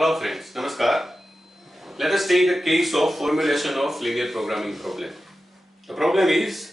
Hello friends, Namaskar. Let us take a case of formulation of linear programming problem. The problem is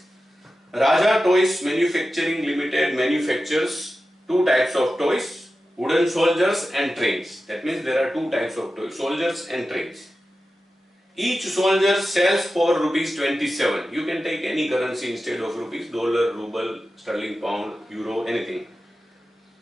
Raja Toys Manufacturing Limited manufactures two types of toys, wooden soldiers and trains. That means there are two types of toys, soldiers and trains. Each soldier sells for rupees 27. You can take any currency instead of rupees, dollar, ruble, sterling, pound, euro, anything.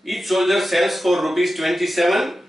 Each soldier sells for rupees 27,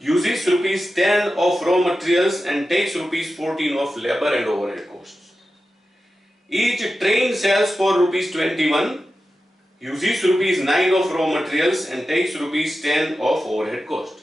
uses rupees 10 of raw materials and takes rupees 14 of labor and overhead costs. Each train sells for rupees 21, uses rupees 9 of raw materials and takes rupees 10 of overhead cost.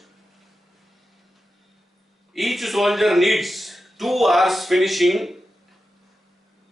Each soldier needs 2 hours finishing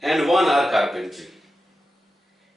and 1 hour carpentry.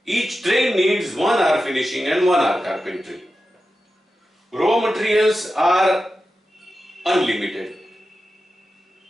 Each train needs 1 hour finishing and 1 hour carpentry. Raw materials are unlimited.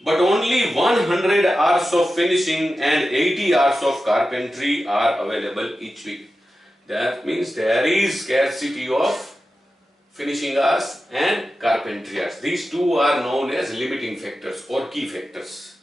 But only 100 hours of finishing and 80 hours of carpentry are available each week. That means there is scarcity of finishing hours and carpentry hours. These two are known as limiting factors or key factors.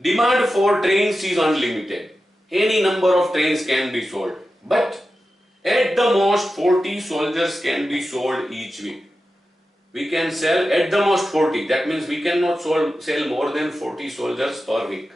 Demand for trains is unlimited. Any number of trains can be sold. But at the most 40 soldiers can be sold each week we can sell at the most 40. That means we cannot sold, sell more than 40 soldiers per week.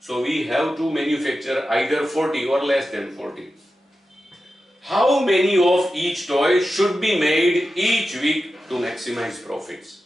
So we have to manufacture either 40 or less than 40. How many of each toy should be made each week to maximize profits?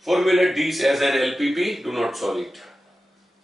Formulate these as an LPP, do not solve it.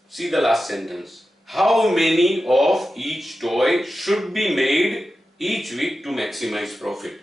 See the last sentence. How many of each toy should be made each week to maximize profit?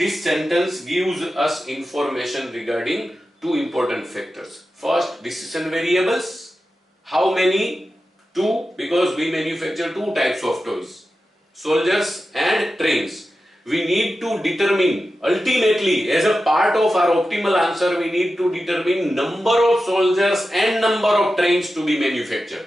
This sentence gives us information regarding two important factors. First, decision variables. How many? Two, because we manufacture two types of toys, soldiers and trains. We need to determine, ultimately, as a part of our optimal answer, we need to determine number of soldiers and number of trains to be manufactured.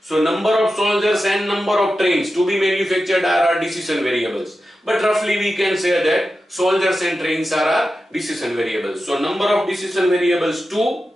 So, number of soldiers and number of trains to be manufactured are our decision variables. But roughly we can say that soldiers and trains are our decision variables. So number of decision variables 2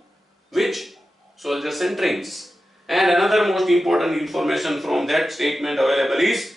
which soldiers and trains. And another most important information from that statement available is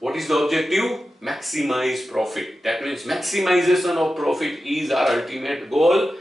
what is the objective? Maximize profit. That means maximization of profit is our ultimate goal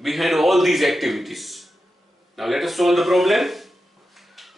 behind all these activities. Now let us solve the problem.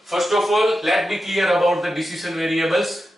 First of all, let me clear about the decision variables.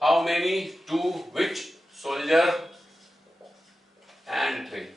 How many to which soldier and trains?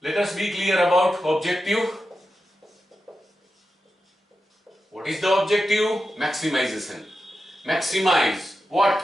Let us be clear about objective. What is the objective? Maximization. Maximize what?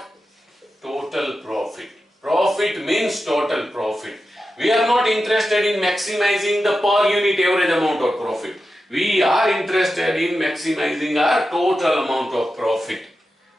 Total profit. Profit means total profit. We are not interested in maximizing the per unit average amount of profit we are interested in maximizing our total amount of profit.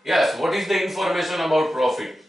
Yes, what is the information about profit?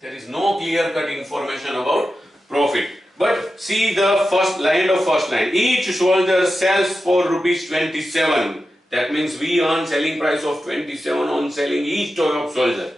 There is no clear-cut information about profit. But see the first line of first line. Each soldier sells for rupees 27. That means we earn selling price of 27 on selling each toy of soldier.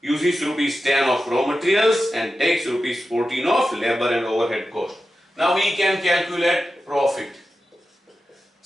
Uses rupees 10 of raw materials and takes rupees 14 of labor and overhead cost. Now we can calculate profit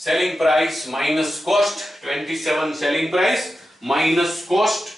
selling price minus cost 27 selling price minus cost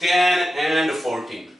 10 and 14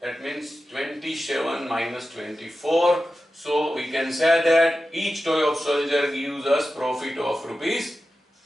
that means 27 minus 24 so we can say that each toy of soldier gives us profit of rupees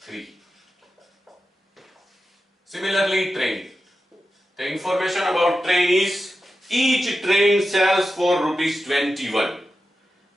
3 similarly train. The information about train is each train sells for rupees 21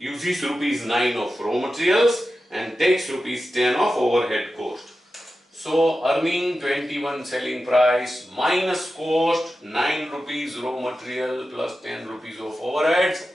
uses rupees 9 of raw materials and takes rupees 10 of overhead cost. So earning 21 selling price minus cost 9 rupees raw material plus 10 rupees of overheads.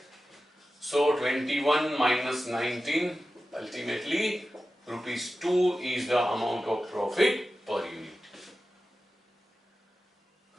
So 21 minus 19 ultimately rupees 2 is the amount of profit per unit.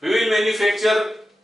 We will manufacture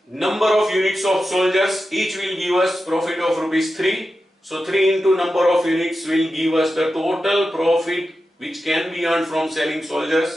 number of units of soldiers each will give us profit of rupees 3 so 3 into number of units will give us the total profit which can be earned from selling soldiers.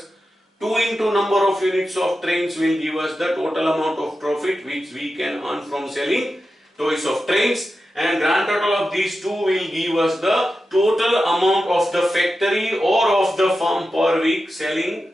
2 into number of units of trains will give us the total amount of profit which we can earn from selling toys of trains and grand total of these two will give us the total amount of the factory or of the farm per week selling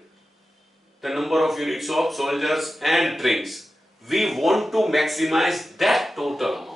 the number of units of soldiers and trains. We want to maximize that total amount.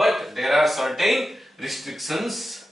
But there are certain restrictions,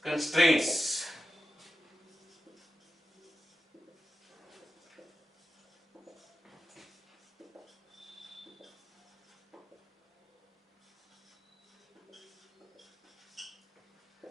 constraints.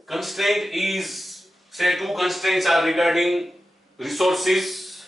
Constraint is, say two constraints are regarding resources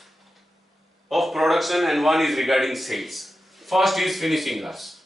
of production and one is regarding sales. First is finishing hours.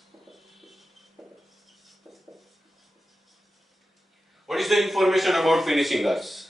What is the information about finishing hours?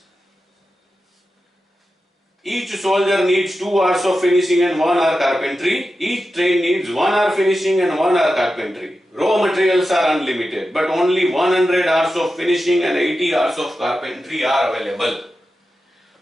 Each soldier needs 2 hours of finishing and 1 hour carpentry. Each train needs 1 hour finishing and 1 hour carpentry. Raw materials are unlimited, but only 100 hours of finishing and 80 hours of carpentry are available.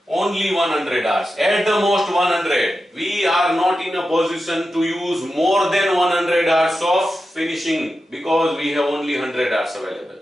Only 100 hours. At the most 100. We are not in a position to use more than 100 hours of finishing because we have only 100 hours available.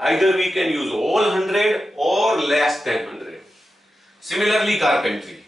Either we can use all 100 or less than 100. Similarly, carpentry.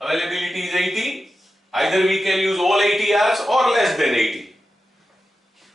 Availability is 80. Either we can use all 80 hours or less than 80.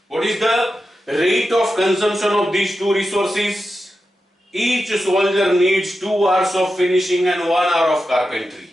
What is the rate of consumption of these two resources? Each soldier needs 2 hours of finishing and 1 hour of carpentry.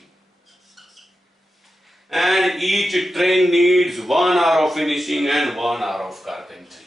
And each train needs 1 hour of finishing and 1 hour of carpentry.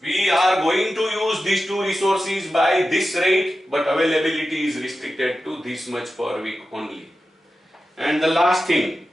We are going to use these two resources by this rate, but availability is restricted to this much per week only. And the last thing,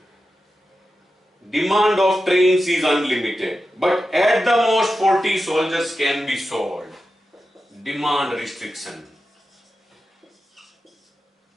demand of trains is unlimited, but at the most 40 soldiers can be sold. Demand restriction.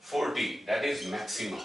40, that is maximum.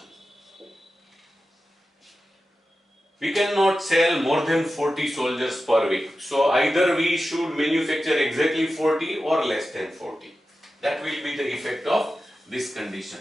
We cannot sell more than 40 soldiers per week. So either we should manufacture exactly 40 or less than 40. That will be the effect of this condition.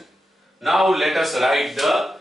Now let us write the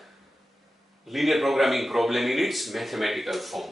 linear programming problem in its mathematical form.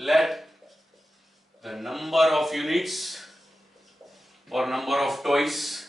Let the number of units or number of toys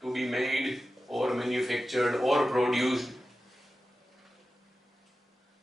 to be made or manufactured or produced.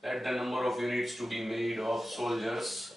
Let the number of units to be made of soldiers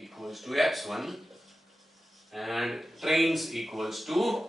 equals to x1 and trains equals to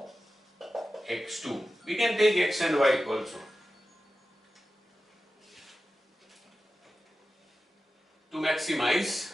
x2 we can take x and y also maximize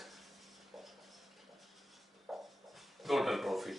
total profit.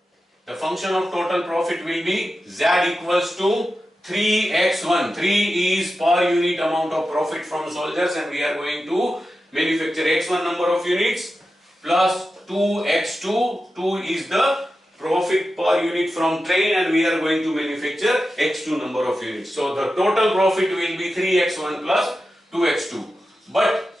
The function of total profit will be z equals to 3x1. 3 is per unit amount of profit from soldiers and we are going to manufacture x1 number of units plus 2x2. 2 is the profit per unit from train and we are going to manufacture x2 number of units. So the total profit will be 3x1 plus 2x2. But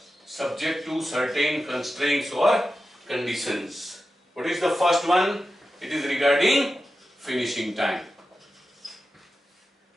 subject to certain constraints or conditions. What is the first one? It is regarding finishing time.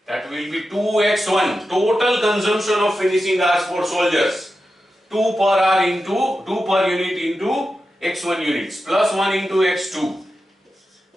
That will be 2x1, total consumption of finishing hours for soldiers. 2 per hour into, 2 per unit into x1 units, plus 1 into x2,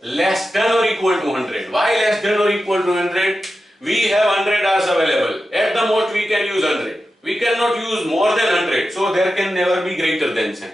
less than or equal to 100. Why less than or equal to 100? We have 100 hours available. At the most we can use 100. We cannot use more than 100, so there can never be greater than 10.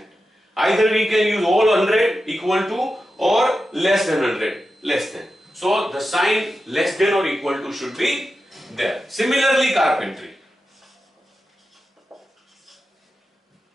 Either we can use all 100 equal to or less than 100, less than. So the sign less than or equal to should be there. Similarly carpentry.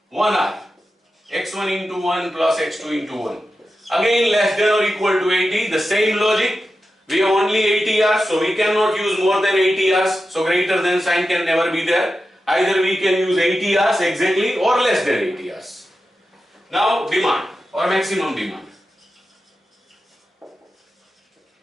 1 R. x1 into 1 plus x2 into 1. Again less than or equal to 80, the same logic. We have only 80 R's, so we cannot use more than 80 R's. So greater than sign can never be there. Either we can use 80 hours exactly or less than 80 hours. Now demand or maximum demand.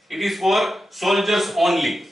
It is for soldiers only.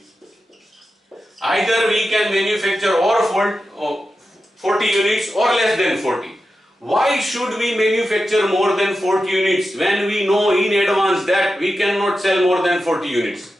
Either we can manufacture or 40 units or less than 40. Why should we manufacture more than 40 units when we know in advance that we cannot sell more than 40 units?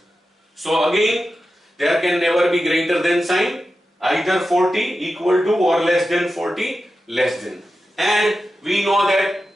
So again, there can never be greater than sign, either 40 equal to or less than 40 less than. And we know that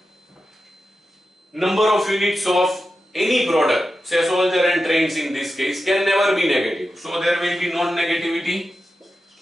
number of units of any product, say soldier and trains in this case, can never be negative. So there will be non-negativity.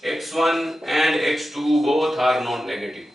x1 and x2 both are non-negative.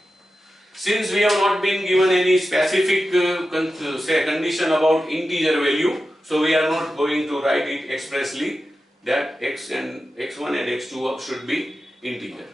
Since we have not been given any specific uh, uh, say condition about integer value, so we are not going to write it expressly that x and x1 and x2 should be integer.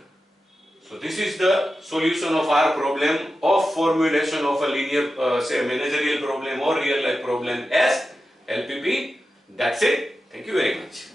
So this is the solution of our problem of formulation of a linear, uh, say managerial problem or real life problem as LPP. That's it. Thank you very much.